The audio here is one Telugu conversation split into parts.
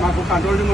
మాకు కంట్రోల్ రూమ్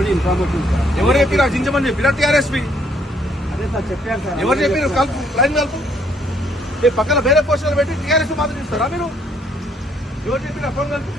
ఎవరు చెప్పినా చించమని చెప్పినా టీఆర్ఎస్పీ అదే సార్ చెప్పారు సార్ ఎవరు చెప్పిన కలుపు లైన్ కలుపు. మీ పక్కన వేరే పోస్టులు పెట్టి టీఆర్ఎస్ మాత్రం ఇస్తారా మీరు? ఎవరు చెప్పిన ఫోన్ కలుపు.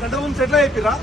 కంట్రోల్ రూమ్స్ ఎట్లా చెప్పిరా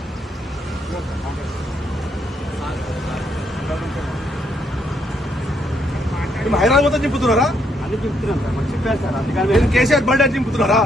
మేము హైదరాబాద్ మొత్తం చింపుతున్నారా? అన్ని చెప్తున్నాం సార్ చెప్పారు సార్ అందుకని కేసీఆర్ బర్త్డే చింపుతున్నారా?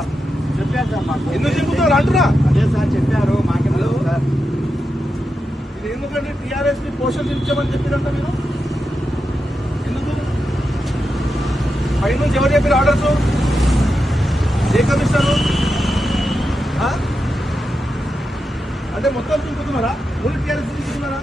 చెప్పారు సార్ మాకు. ఎందుకు చింపుతున్నారు అంటున్నా. అదే సార్ చెప్పారు మాకే తెలుసు సార్. ఇది ఎందుకంటే టీఆర్ఎస్ని పోషించమని చెప్పినంత మీరు? ఎందుకు? పైనుంచి ఎవరు చెప్పారు ఆర్డర్స్? ఏ కమిషనర్? అంటే మొత్తం తింపుతున్నారా ఓన్లీ టీఆర్ఎస్ తింపుతున్నారా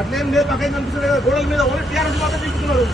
అట్లేం లేదు పక్కన కనిపిస్తుంది కదా. గోడల మీద ఓన్లీ టీఆర్ఎస్ మాత్రం తింపుతున్నారు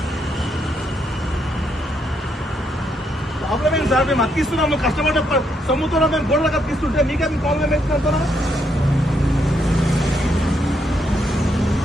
ప్రాబ్లం ఏంటి సార్? మేము అతికిస్తున్నాం మేము కష్టపడ్డ ప- సొమ్ముతో మేము గోడలకు అతికిస్తుంటే మీకే మీ ప్రాబ్లం ఏంటి అంటారా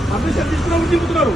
పర్మిషన్ తీసుకున్నాము దింపుతున్నారు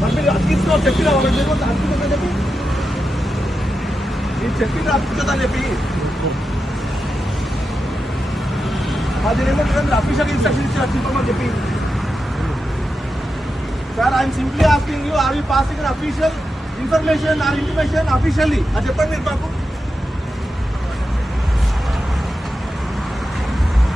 మరి మీరు అతికిస్తున్నావు చెప్పినా వాళ్ళకి? తెలియదు అతికిస్తుందని చెప్పి? మీరు చెప్పింది అతికిస్తుందని చెప్పి? అది ఏమంటారు మీరు అఫీషియల్ ఇన్స్ట్రక్షన్ ఇచ్చి చెప్పమని చెప్పి. Sir I'm simply asking you are you passing official information or information officially అది చెప్పండి మీరు మాకు.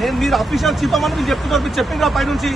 నేను మీరు అఫీషియల్ చెప్పమని మీరు చెప్తున్నారు మీరు చెప్పిండ్రా పైనుంచి.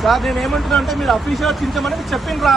సార్ నేను ఏమంటున్నా అంటే మీరు అఫీషియల్ చించమని మీరు చెప్పిండ్రా.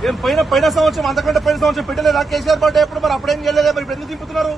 నేను పైన పైన సంవత్సరం అంతకంటే పైన సంవత్సరం పెట్టలేదా? కేసీఆర్ పార్టీ ఎప్పుడు? మరి అప్పుడేం చేయలేదా? మరి ఇప్పుడు ఎందుకు దింపుతున్నారు?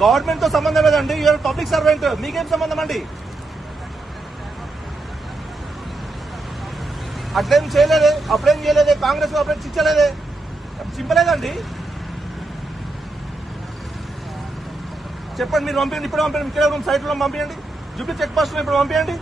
గవర్నమెంట్తో సంబంధం లేదండి. యూఆర్ పబ్లిక్ సర్వెంట్ మీకేం సంబంధం అండి? అట్లేం చేయలేదే. అప్పుడేం చేయలేదే. కాంగ్రెస్ అప్పుడే చిచ్చలేదే. చింపలేదండి. చెప్పండి మీరు పంపించండి ఇప్పుడు పంపించండి ఇక్కడ సైట్లో పంపించండి జూపీ చెక్ పోస్ట్ ఇప్పుడు పంపించండి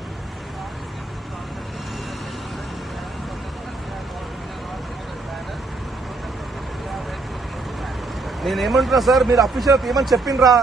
నేనేమంటున్నా సార్ మీరు అఫీషియల్ ఏమని చెప్పిండ్రా?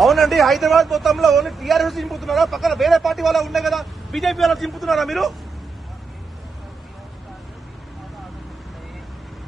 అవునండి హైదరాబాద్ మొత్తంలో ఓన్లీ టీఆర్ఎస్ చింపుతున్నారా? పక్కన వేరే పార్టీ వాళ్ళ ఉండే కదా బీజేపీ వాళ్ళు చింపుతున్నారా మీరు?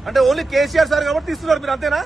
అంటే ఓన్లీ కేసీఆర్ సార్ కాబట్టి తీస్తున్నారు మీరు అంతేనా?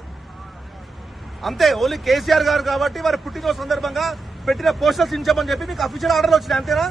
అంతే ఓన్లీ కేసీఆర్ గారు కాబట్టి వారి పుట్టినరోజు సందర్భంగా పెట్టిన పోస్టర్స్ ఇచ్చామని చెప్పి మీకు అఫీషియల్ ఆర్డర్ వచ్చినాయి అంతేనా?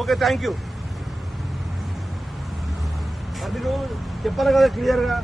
Okay thank you. మీరు చెప్పాలి కదా క్లియర్గా.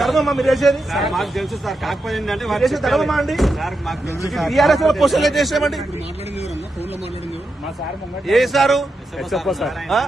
ధర్మమా మీరు చేసేది? మాకు తెలుసు సార్ కాకపోతే ఏంటంటే ధర్మమా అండి? సార్ మాకు తెలుసు సార్. టీఆర్ఎస్లో పోస్టర్లు ఏం చేసామండి సార్ ఏ సారు? SFO sir. ఆ?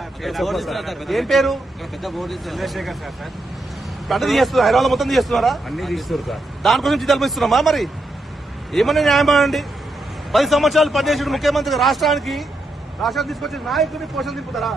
ఏం పేరు? పెద్ద బోర్డు చంద్రశేఖర్ సార్ సార్ చేస్తున్నారు హైదరాబాద్ మొత్తం చేస్తున్నారా అన్ని దానికోసం జీతాలు ఇస్తున్నామా మరి? ఏమన్నా న్యాయమా అండి? పది సంవత్సరాలు పనిచేసిన ముఖ్యమంత్రి రాష్ట్రానికి రాష్ట్రాన్ని తీసుకొచ్చి నాయకుడిని పోషణ దింపుతారా?